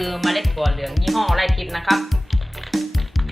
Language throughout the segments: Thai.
คือเมล็ดถั่วเหลืองยี่ห้อไร่ทิพย์นะครับ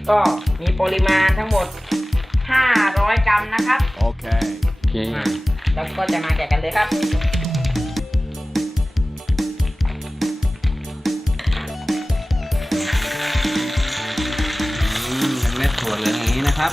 ก็มีปริมาณทั้งหมด 500 กรัมนะครับ Okay. โอเคอะแล้วก็จะมาแกะกันเลยครับ อืมเป็นเม็ดถั่วเหลืองอย่างนี้นะครับ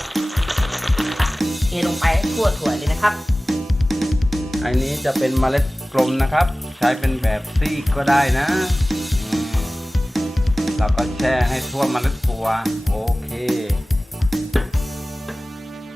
เทลงไปให้ทั่วถั่วเลยนะครับ อันนี้จะเป็นเมล็ดกลมนะครับ ใช้เป็นแบบซีกก็ได้นะอืม เราก็แช่ให้ทั่วเมล็ดถั่วโอเค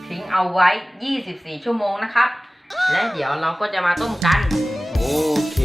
ทิ้งเอาไว้ 24 ชั่วโมงนะครับ และเดี๋ยวเราก็จะมาต้มกัน โอเค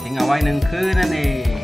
ทิ้งเอาไว้หนึ่งคืนนั่นเอง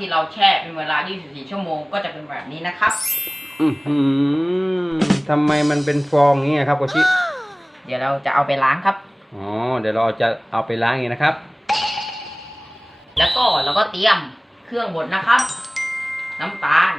ที่เราแช่เป็นเวลา 24 ชั่วโมงก็จะเป็นแบบนี้นะครับ อือหือทำไมมันเป็นฟองอย่างนี้ครับโกชิเดี๋ยวเราจะเอาไปล้างครับ อ๋อ เดี๋ยวเราจะเอาไปล้างเองนะครับ แล้วก็เราก็เตรียมเครื่องบดนะครับ น้ำตาล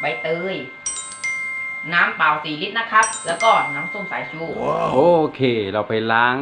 ใบเตย น้ำเปล่า4ลิตรนะครับ แล้วก็น้ำส้มสายชู โอเค เราไปล้าง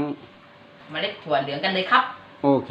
เมล็ดถั่วเหลืองกันเลยครับ โอเค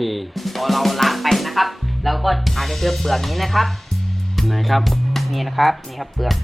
พอเราล้างไปนะครับ เราก็อาจจะเจอเปลือกนี้นะครับไหนครับนี่นะครับนี่ครับเปลือก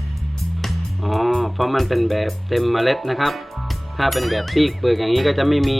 อ๋อเพราะมันเป็นแบบเต็มเมล็ดนะครับ ถ้าเป็นแบบซีกเปลือกอย่างนี้ก็จะไม่มี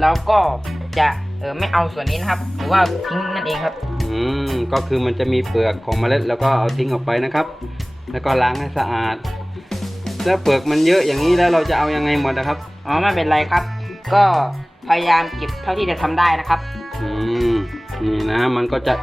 แล้วก็จะเออไม่เอาส่วนนี้นะครับ หรือว่าทิ้งนั่นเองครับ อืมก็คือมันจะมีเปลือกของเมล็ด แล้วก็เอาทิ้งออกไปนะครับ แล้วก็ล้างให้สะอาดแล้วเปลือกมันเยอะอย่างนี้แล้วเราจะเอายังไงหมดนะครับอ๋อไม่เป็นไรครับ ก็พยายามเก็บเท่าที่จะทำได้นะครับ อืม นี่นะมันก็จะ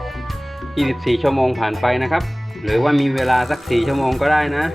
24 ชั่วโมงผ่านไปนะครับ หรือว่ามีเวลาสัก 4 ชั่วโมงก็ได้นะ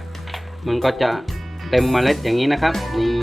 มันก็จะเต็มเมล็ดอย่างนี้นะครับ นี่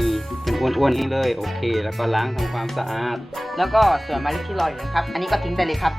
เป็นอ้วนๆนี่เลยโอเค แล้วก็ล้างทำความสะอาด แล้วก็ส่วนเมล็ดที่ลอยอยู่นะครับ อันนี้ก็ทิ้งได้เลยครับ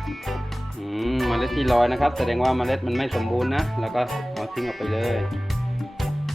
อืมเมล็ดที่ลอยนะครับ แสดงว่าเมล็ดมันไม่สมบูรณ์นะ แล้วก็เอาทิ้งออกไปเลย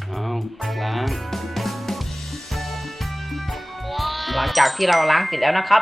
เอาล้าง หลังจากที่เราล้างเสร็จแล้วนะครับ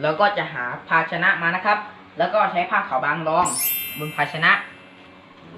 เราก็จะหาภาชนะมานะครับ แล้วก็ใช้ผ้าขาวบางรองบนภาชนะ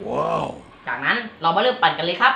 Wow. จากนั้นเรามาเริ่มปั่นกันเลยครับ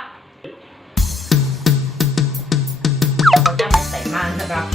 เราก็จะไม่ใส่มากนะครับ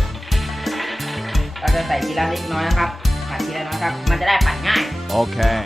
เราจะใส่ทีละเล็กน้อยนะครับ ปั่นทีละน้อยครับ มันจะได้ปั่นง่าย Okay.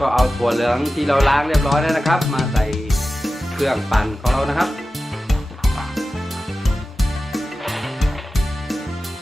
ก็เอาถั่วเหลืองที่เราล้างเรียบร้อยแล้วนะครับ มาใส่เครื่องปั่นของเรานะครับ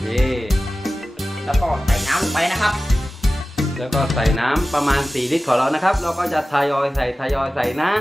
นี่ แล้วก็ใส่น้ำลงไปนะครับ แล้วก็ใส่น้ำประมาณ 4 ลิตรของเรานะครับ เราก็จะทยอยใส่ทยอยใส่นะ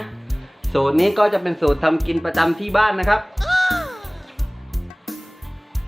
สูตรนี้ก็จะเป็นสูตรทำกินประจำที่บ้านนะครับ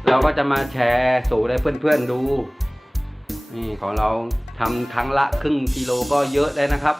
เราก็จะมาแชร์สูตรให้เพื่อนๆดู นี่ของเราทำครั้งละครึ่งกิโลก็เยอะได้นะครับ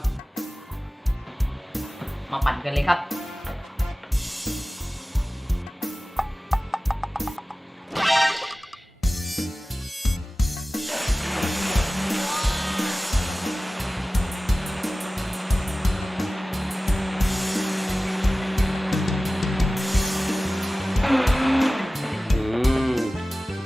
มาปั่นกันเลยครับ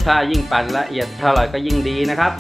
ถ้ายิ่งปั่นละเอียดเท่าไหร่ก็ยิ่งดีนะครับ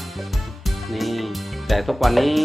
นี่แต่ทุกวันนี้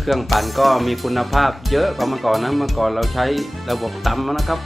เครื่องปั่นก็มีคุณภาพเยอะกว่าเมื่อก่อนนะเมื่อก่อนเราใช้ระบบตำนะครับ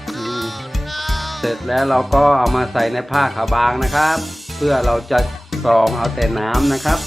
เสร็จแล้วเราก็เอามาใส่ในผ้าขาวบางนะครับ เพื่อเราจะกรองเอาแต่น้ำนะครับ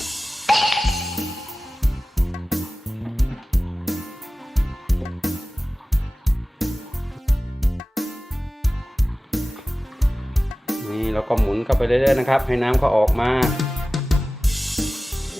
รื่อยๆนะครับ ให้น้ำเขาออกมา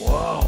Wow.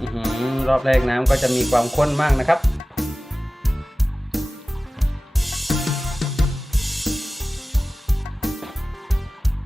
อื้อหือรอบแรกน้ำก็จะมีความข้นมากนะครับ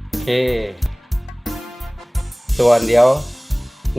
โอเค ส่วนเดี๋ยว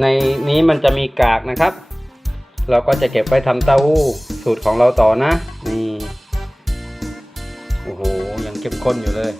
ในนี้มันจะมีกากนะครับ เราก็จะเก็บไว้ทำเต้าหู้สูตรของเราต่อนะนี่โอ้โหยัง เข้มข้นอยู่เลย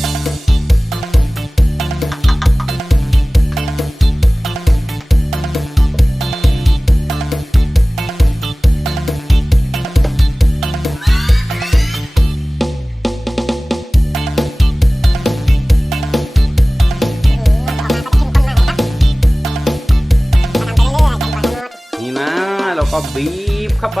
นี่นะเราก็บีบเข้าไป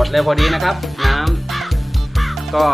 มดเลยพอดีนะครับ น้ำก็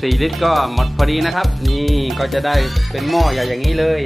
สี่ลิตรก็หมดพอดีนะครับ นี่ก็จะได้เป็นหม้อใหญ่อย่างนี้เลย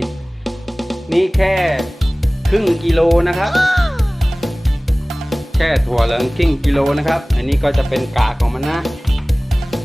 นี่แค่ครึ่งกิโลนะครับ แค่ถั่วเหลืองครึ่งกิโลนะครับ อันนี้ก็จะเป็นกากของมันนะ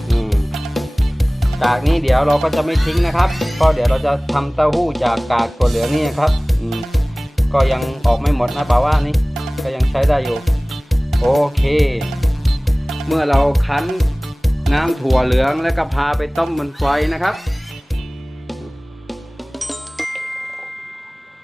อืมจากนี้เดี๋ยวเราก็จะไม่ทิ้งนะครับเพราะเดี๋ยวเราจะทำเต้าหู้จากกากตัวเหลืองนี่นะครับ อืมก็ยังออกไม่หมดนะป่าว่านี่ก็ยังใช้ได้อยู่ โอเค เมื่อเราคั้นน้ำถั่วเหลืองแล้วก็พาไปต้มบนไฟนะครับ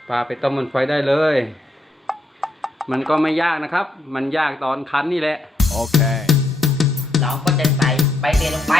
พาไปต้มบนไฟได้เลย มันก็ไม่ยากนะครับ มันยากตอนคั้นนี่แหละ Okay. เราก็จะใส่ใบเตยลงไป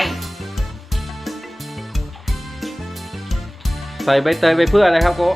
ใส่ใบเตยไปเพื่ออะไรครับโกะ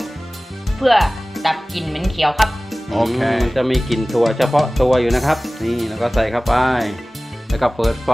เพื่อดับกลิ่นเหม็นเขียวครับ อืมมันจะมีกลิ่นถั่วเฉพาะตัวอยู่นะครับ นี่แล้วก็ใส่เข้าไป แล้วก็เปิดไฟ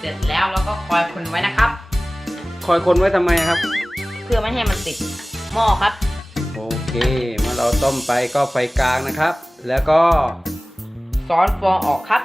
เสร็จแล้วเราก็คอยคนไว้นะครับ คอยคนไว้ทำไมครับ เพื่อไม่ให้มันติดหม้อครับ โอเคเมื่อเราต้มไปก็ไฟกลางนะครับ แล้วก็ซ้อนฟองออกครับ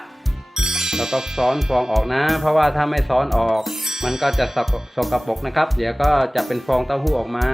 เราก็ซ้อนฟองออกนะ เพราะว่าถ้าไม่ซ้อนออก มันก็จะสกสกปรกนะครับ เดี๋ยวก็จะเป็นฟองเต้าหู้ออกมา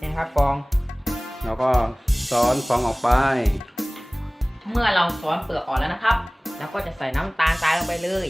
นี่นะครับฟองเราก็ซ้อนฟองออกไป เมื่อเราซ้อนเปลือกออกแล้วนะครับแล้วก็จะใส่น้ำตาลทรายลงไปเลย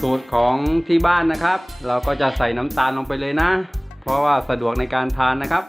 สูตรของที่บ้านนะครับ เราก็จะใส่น้ำตาลลงไปเลยนะ เพราะว่าสะดวกในการทานนะครับ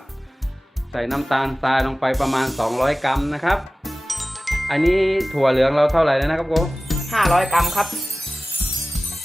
ใส่น้ำตาลทรายลงไปประมาณ 200 กรัมนะครับ อันนี้ถั่วเหลืองเราเท่าไหร่แล้วนะครับโก500 กรัมครับ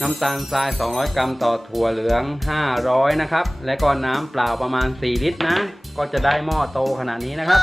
น้ำตาลทราย 200 กรัมต่อถั่วเหลือง 500 นะครับ และก็น้ำเปล่าประมาณ 4 ลิตรนะ ก็จะได้หม้อโตขนาดนี้นะครับ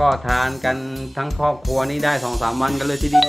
ก็ทานกันทั้งครอบครัวนี้ได้2-3วันกันเลยทีเดียว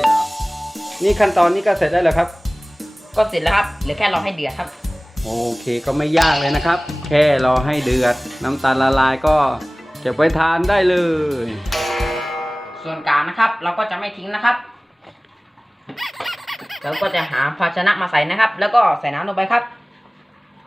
นี่ขั้นตอนนี้ก็เสร็จได้แล้วครับ ก็เสร็จแล้วครับเหลือแค่รอให้เดือดครับ โอเคก็ไม่ยากเลยนะครับ แค่รอให้เดือด น้ำตาลละลายก็เก็บไว้ทานได้เลย ส่วนกลางนะครับ เราก็จะไม่ทิ้งนะครับเราก็จะหาภาชนะมาใส่นะครับ แล้วก็ใส่น้ำลงไปครับ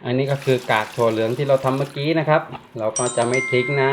อันนี้ก็คือกากถั่วเหลืองที่เราทำเมื่อกี้นะครับ เราก็จะไม่ทิ้งนะ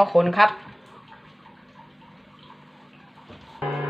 แล้วก็คนครับ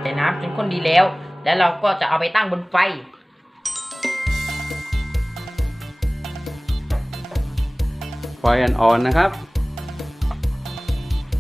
ใส่น้ำจนข้นดีแล้ว แล้วเราก็จะเอาไปตั้งบนไฟ ไฟอ่อนๆนะครับ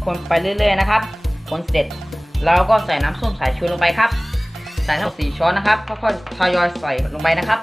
คนไปเรื่อยๆนะครับ คนเสร็จเราก็ใส่น้ำส้มสายชูลงไปครับ ใส่ทั้งหมดสี่ช้อนนะครับค่อยๆทยอยใส่ลงไปนะครับ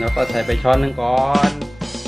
แล้วก็ใส่ไปช้อนหนึ่งก่อน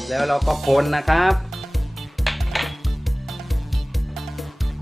แล้วเราก็คนนะครับ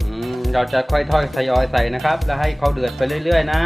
อืมเราจะค่อยๆทยอยใส่นะครับ แล้วให้เขาเดือดไปเรื่อย ๆ นะ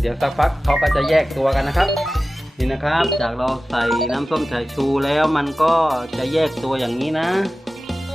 เดี๋ยวสักพักเขาก็จะแยกตัวกันนะครับ นี่นะครับ จากเราใส่น้ำส้มสายชูแล้วมันก็จะแยกตัวอย่างนี้นะ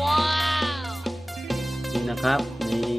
ว้าวนี่นะครับนี่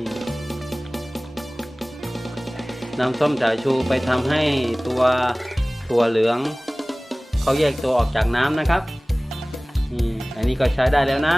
น้ำส้มสายชูไปทำให้ตัว ถั่วเหลืองเขาแยกตัวออกจากน้ำนะครับนี่อันนี้ก็ใช้ได้แล้วนะ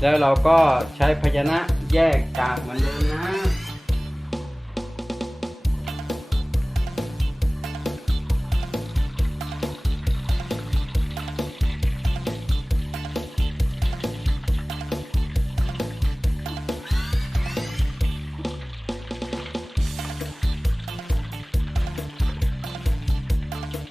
แล้วเราก็ใช้ภาชนะแยกกากเหมือนเดิม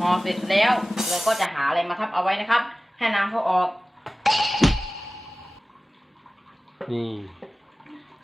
ห่อเสร็จแล้วเราก็จะหาอะไรมาทับเอาไว้นะครับ ให้น้ำเขาออก นี่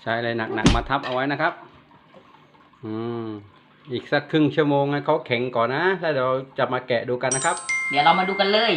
ใช้อะไรหนักๆมาทับเอาไว้นะครับ อืมอีกสักครึ่งชั่วโมงให้เขาแข็งก่อนนะแล้วเดี๋ยวจะมาแกะดูกันนะครับ เดี๋ยวเรามาดูกันเลย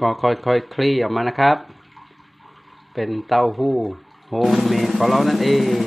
ก็ค่อยๆคลี่ออกมานะครับ เป็นเต้าหู้ โฮมเมดของเรานั่นเอง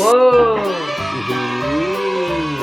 ว้าวอื้อหื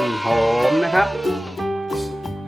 อหอมนะครับ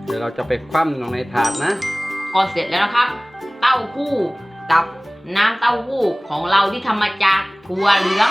เดี๋ยวเราจะไปคว่ำลงในถาดนะก็เสร็จแล้วนะครับ เต้าหู้ดับน้ำเต้าหู้ของเราที่ทำมาจากถั่วเหลือง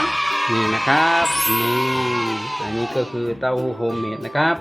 นี่นะครับนี่อันนี้ก็คือเต้าหู้โฮมเมดนะครับ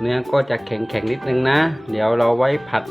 เนื้อก็จะแข็งแข็งๆนิดนึงนะ เดี๋ยวเราไว้ผัด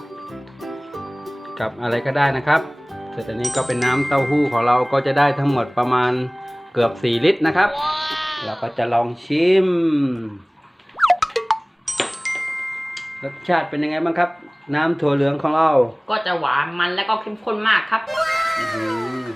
กับอะไรก็ได้นะครับ เสร็จอันนี้ก็เป็นน้ำเต้าหู้ของเราก็จะได้ทั้งหมดประมาณเกือบ 4 ลิตรนะครับ เราก็จะลองชิม รสชาติเป็นยังไงบ้างครับ น้ำถั่วเหลืองของเรา ก็จะหวานมันและก็เข้มข้นมากครับ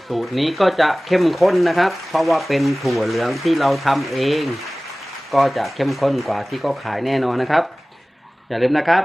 สูตรนี้ก็จะเข้มข้นนะครับ เพราะว่าเป็นถั่วเหลืองที่เราทำเอง ก็จะเข้มข้นกว่าที่เขาขายแน่นอนนะครับ อย่าลืมนะครับ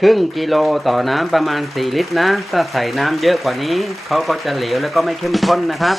ครึ่งกิโลต่อน้ำประมาณ 4 ลิตรนะ ถ้าใส่น้ำเยอะกว่านี้เขาก็จะเหลวแล้วก็ไม่เข้มข้นนะครับ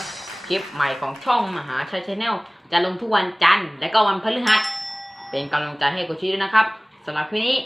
คลิปใหม่ของช่องมหาชัยชาแนลจะลงทุกวันจันทร์และก็วันพฤหัส เป็นกำลังใจให้กูชีด้วยนะครับสำหรับคลิปนี้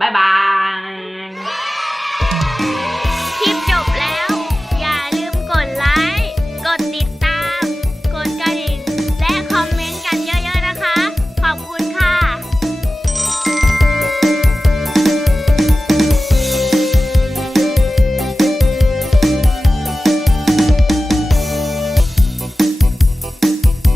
บ๊ายบาย